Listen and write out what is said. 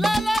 la la.